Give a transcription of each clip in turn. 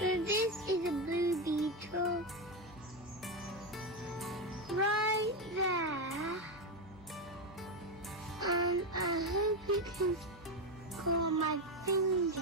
So this is a blue beetle. Right there. And I hope you can call my finger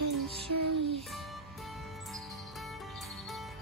and show you.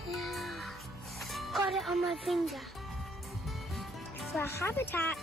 Yeah. Got it on my finger. So a habitat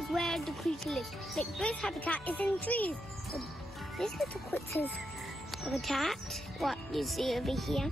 is where the creature lives. Like bird habitat is in trees. So this little creature's habitat, what you see over here.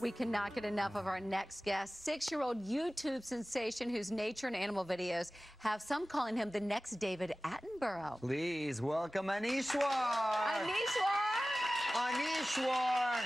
We cannot get enough of our next guest, six year old YouTube sensation whose nature and animal videos have some calling him the next David Attenborough. Please welcome Aneeshwar. Aneeshwar! Aneeshwar.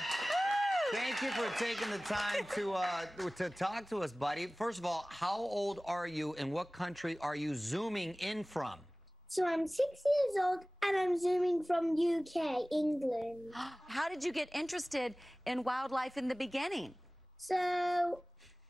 Thank you for taking the time to uh, to talk to us, buddy. First of all, how old are you and what country are you zooming in from? So I'm six years old and I'm zooming from UK, England. How did you get interested in wildlife in the beginning? So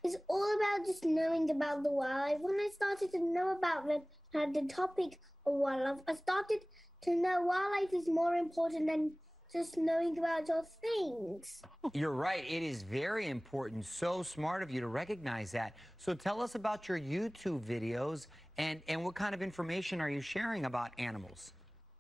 it's all about just knowing about the wildlife. When I started to know about the, uh, the topic of wildlife, I started to know wildlife is more important than just knowing about those things. You're right. It is very important. So smart of you to recognize that. So tell us about your YouTube videos and, and what kind of information are you sharing about animals?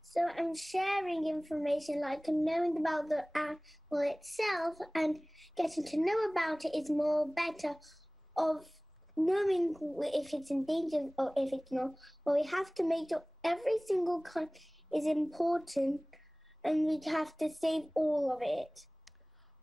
So I'm sharing information like knowing about the animal itself and getting to know about it is more better of knowing if it's endangered or if it's not. But we have to make sure every single kind is important and we'd have to save all of it.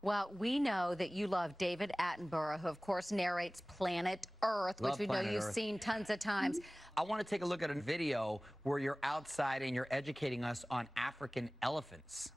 Well, we know that you love David Attenborough, who, of course, narrates Planet Earth, Love which we know you've Earth. seen tons of times. Mm-hmm. I want to take a look at a video where you're outside and you're educating us on African elephants.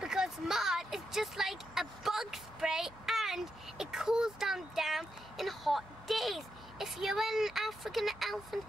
Because mud is just like a bug spray and it cools down down in hot days. If you were an African elephant,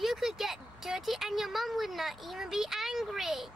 you could get dirty and your mum would not even be angry.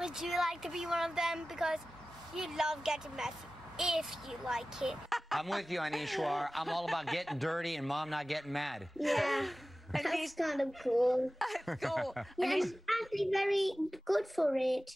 Would you like to be one of them? Because you love getting messy if you like it. I'm with you, Aneeshwar. I'm all about getting dirty and mom not getting mad. Yeah. That's kind of cool. cool. Yeah, Anish- it's actually very good for it.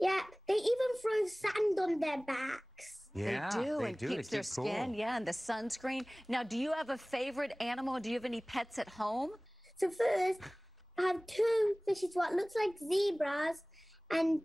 Yeah, they even throw sand on their backs. Yeah, they do, they and do. keeps They their keep cool. skin, yeah, and the sunscreen. Now, do you have a favorite animal? Do you have any pets at home? So first, I have two fishes what looks like zebras, and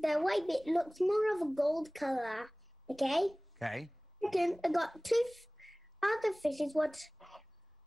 the white bit looks more of a gold color. Okay. Okay. Second, I got two f- other fishes what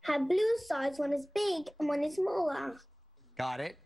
have blue sides. One is big and one is smaller. Got it.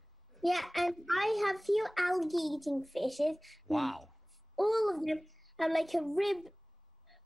Yeah, and I have few algae-eating fishes. Wow. All of them have like a rib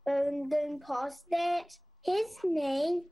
bone going past that. His name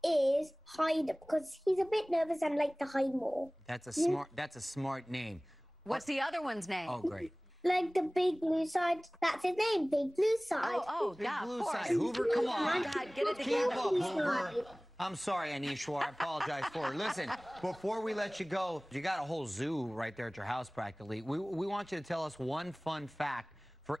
is Hyde because he's a bit nervous and like to hide more. That's a smart. That's a smart name. What's the other one's name? Oh, great. Like the big blue side. That's his name, Big Blue Side. Oh, oh, Big yeah, blue of course. side. Hoover, come on. Oh, God, get it Keep together. up, Hoover. I'm sorry, Aneeshwar. I apologize for it. Listen, before we let you go, you got a whole zoo right there at your house practically. We, we want you to tell us one fun fact for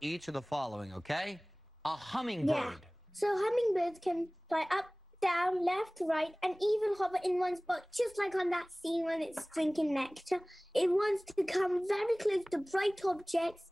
each of the following, okay? A hummingbird. Yeah. So hummingbirds can fly up, down, left, right, and even hover in one spot, just like on that scene when it's drinking nectar. It wants to come very close to bright objects,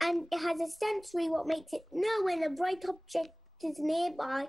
and it has a sensory what makes it know when a bright object is nearby.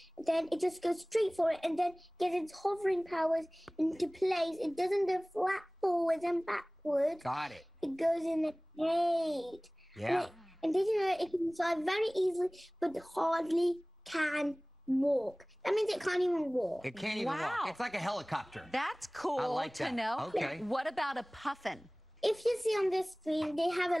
Then it just goes straight for it, and then gets its hovering powers into place. It doesn't go flat forwards and backwards. Got it. It goes in a gate. Yeah. And did you know it can fly very easily, but hardly can walk? That means it can't even walk. It can't even Wow. walk. It's like a helicopter. That's cool I like to that. know. Okay. What about a puffin? If you see on this screen, they have a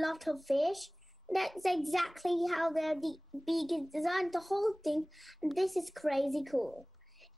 lot of fish. That's exactly how their de- beak is designed to hold things. This is crazy cool.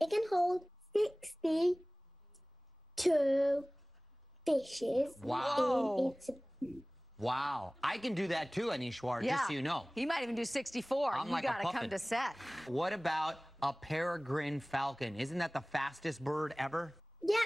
It can hold 62 fishes Wow. In its Wow. I can do that too, Aneeshwar, just so you know. He might even do 64. I'm you like a got to come to set. What about a peregrine falcon? Isn't that the fastest bird ever? Yep.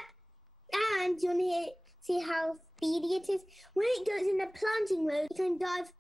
And you want to see how speedy it is? When it goes in the plunging mode, it can dive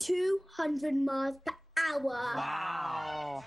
200 miles per hour. Wow.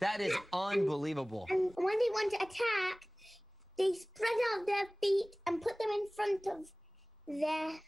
That is unbelievable. And when they want to attack, they spread out their feet and put them in front of their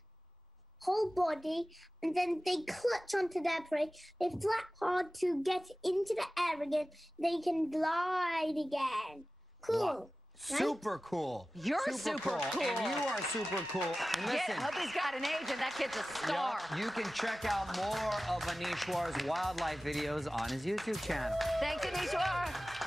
whole body, and then they clutch onto their prey. They flap hard to get into the air again. They can glide again. Cool. Wow. Super cool. You're super cool. And you are super cool. And Get, listen, hope he's got an agent. That kid's a star. yeah, you can check out more of Aneeshwar's wildlife videos on his YouTube channel. Thanks, Aneeshwar.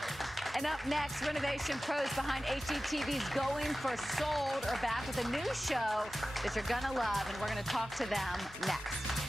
And up next, renovation pros behind HGTV's Going for Sold are back with a new show that you're gonna love, and we're gonna talk to them next.